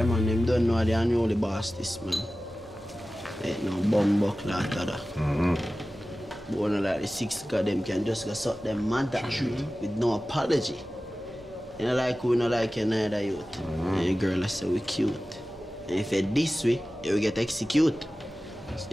Yeah, man, them don't know they the unruly boss this, man. Ain't no bum buckler at that. Mm-hmm. But one of like the six of them can just go suck them mother with no apology. You know, like we not like another youth. And your girl I say we cute. And if it this way, you will get execute.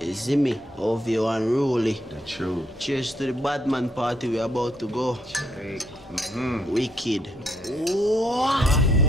You see me? Over you unruly. The truth. Cheers to the bad man party we're about to go. Mm-hmm. Wicked. I'd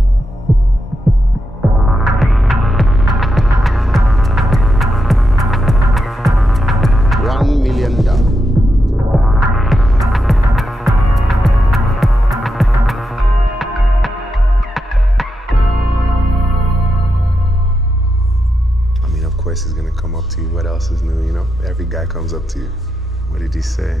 say?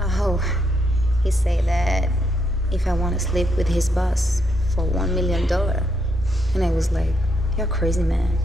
Oh, he say that if I want to sleep with his boss for one million dollar, and I was like, "You're crazy, man."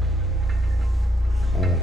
Oh.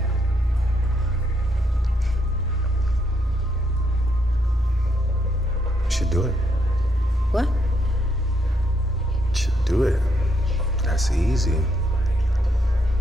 You should do it. What? You should do it. That's easy.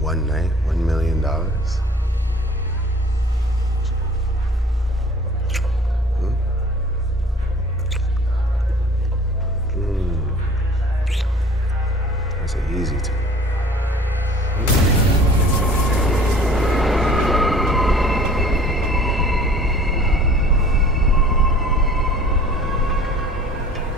One night, one million dollars.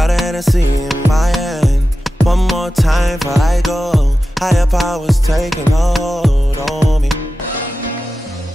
Got a Hennessy in my hand. One more time before I go. Higher powers taking hold on me.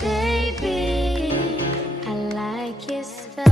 Baby, I like so.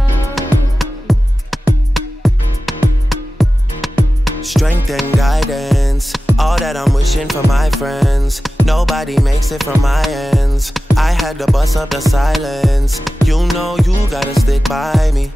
Strength and guidance, all that I'm wishing for my friends. Nobody makes it from my ends. I had to bust up the silence. You know you gotta stick by me.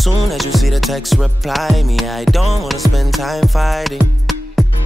Soon as you see the text, reply me. I don't wanna spend time fighting.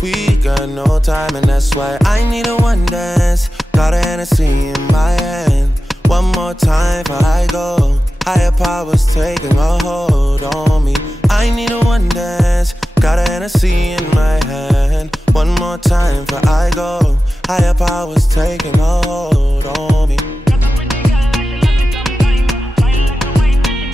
We got no time, and that's why I need a one dance. Got a Hennessy in my hand. One more time before I go. Higher powers taking a hold on me. I need a one dance. Got a Hennessy in my hand. One more time before I go. Higher powers taking a hold on me.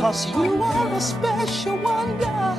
Cause you are a special wonder.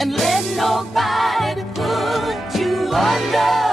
And let nobody put you under.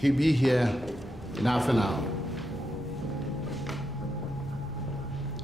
He'll be here in half an hour.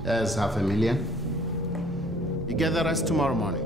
There's half a million. You get the rest tomorrow morning.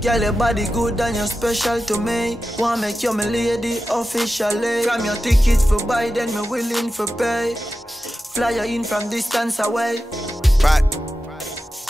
Girl, your body good and you're special to me. Wanna make you my lady officially. From your ticket for buy, then me willing for pay. Fly you in from distance away. Right.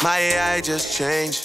My AI just changed.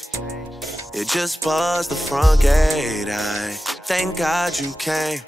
It just buzzed the front gate. I thank God you came.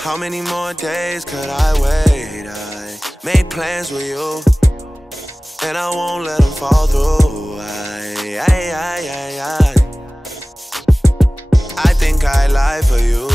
How many more days could I wait? I made plans with you. And I won't let them fall through. I, I, I, I, I. I think I lie for you.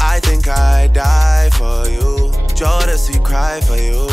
I think I die for you. Jodeci cry for you.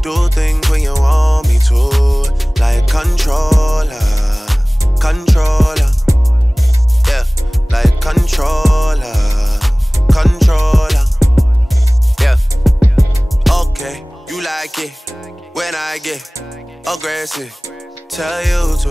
Do things when you want me to. Like controller, aggressive. Tell you to.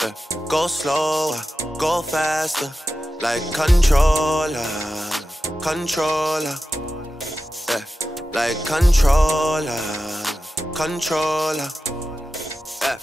Yeah. Go slower, go faster, like controller, controller. Yeah, like controller, controller. Yeah.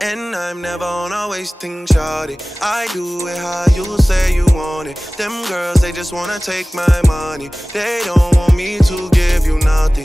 And I'm never on a wasting shawty. I do it how you say you want it. Them girls, they just wanna take my money. They don't want me to give you nothing.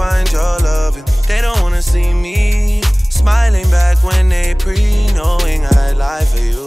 Find your loving. They don't wanna see me smiling back when they pre knowing I lie for you.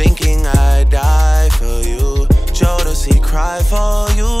Thinking I die for you. Jodeci cry for you.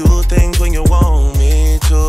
Do things when you want me to.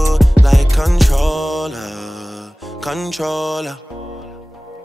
Like controller, controller.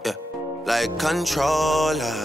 Yeah, like controller,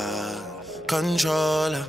controller.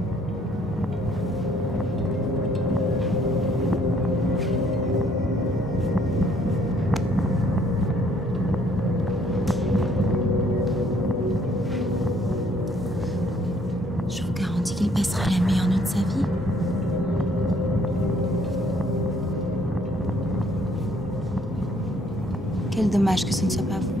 Quel dommage que ce ne soit pas vous.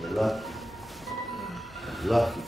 Good luck. Lucky.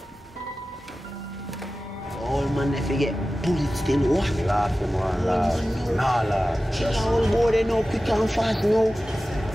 All man, if you get bullets, still what? Laugh, him one laugh. Nah, laugh. Kill all boy, they know quick and fast now.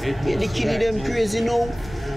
Yeah, the kid them crazy now.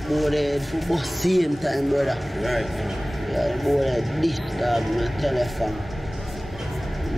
Boy, they for both same time, brother. Right. Yeah, the boy, they this dog, man, telephone.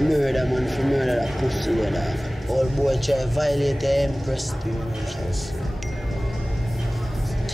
Murder man for murder that pussy dog. All boy try violate the empress, you know.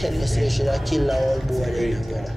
Yes. Tell you, you should have killed the old boy there, brother.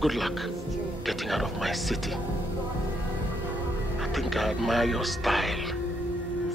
Good luck getting out of my city. I think I admire your style.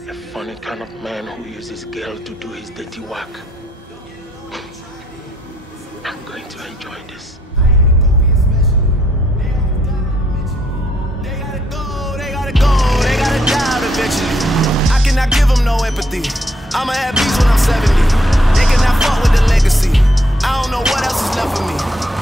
A funny kind of man who uses girl to do his dirty work. I'm going to enjoy this. They all died eventually. They gotta go, they gotta go, they gotta die eventually. I cannot give them no empathy. I'ma have beats when I'm 70. They cannot fuck with the legacy. I don't know what else is left for me.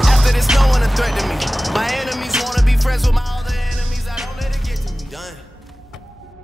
After this, no one a threat to me. My enemies wanna be friends with my other enemies. I don't let it get to me. Done.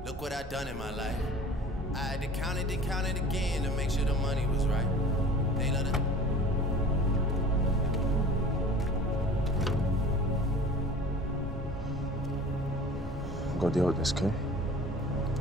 Look what I done in my life. I had to count it and count it again to make sure the money was right. They let it. Go deal with this, okay?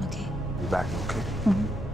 Okay. Be back, okay? Yo!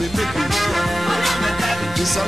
It's a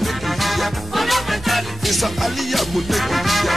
make hear. Hear.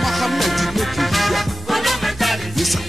Muhammad, make hear.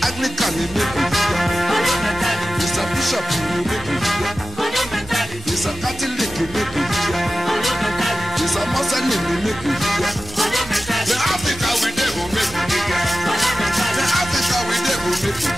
Anglican, make hear. Bishop, make hear. Catholic, make hear. Make hear. The we never make hear. The we never make hear.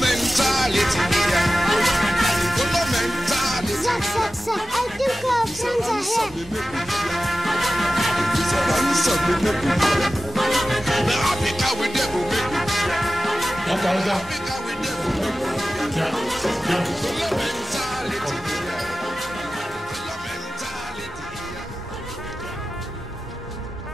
Mentality, I think I will never make it.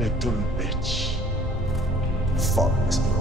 Little bitch. Fuck, bro.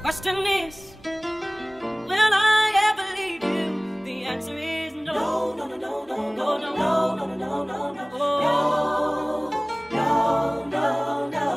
Question is, will I ever leave you? The answer is no. No, no, no, no, no, no, no, no, no, no, no, no, no, no, oh. no, no.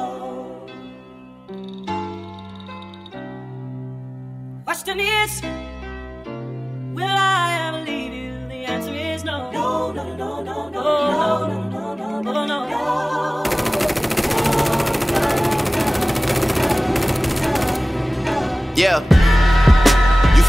question is,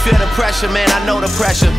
feel the pressure, man, I know the pressure.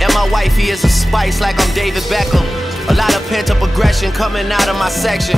And my wifey is a spice like I'm David Beckham. A lot of pent up aggression coming out of my section.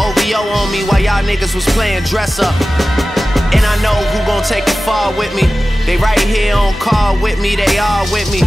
OVO on me while y'all niggas was playing dress up. And I know who gon' take it far with me. They right here on call with me, they all with me.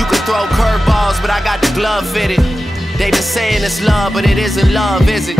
You can throw curveballs, but I got the glove fitted. They been saying it's love, but it isn't love, is it?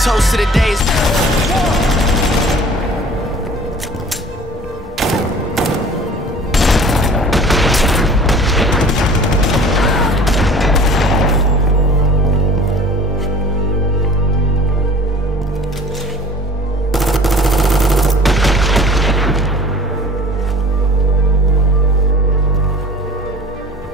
Toast to the days.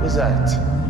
Who's that?